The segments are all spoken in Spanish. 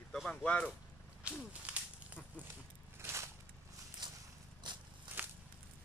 Y toman guaro.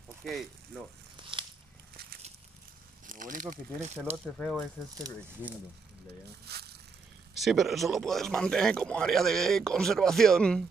ok, lo, lo único que tiene este lote feo es este guindo. Sí, pero eso lo puedes mantener como área de conservación.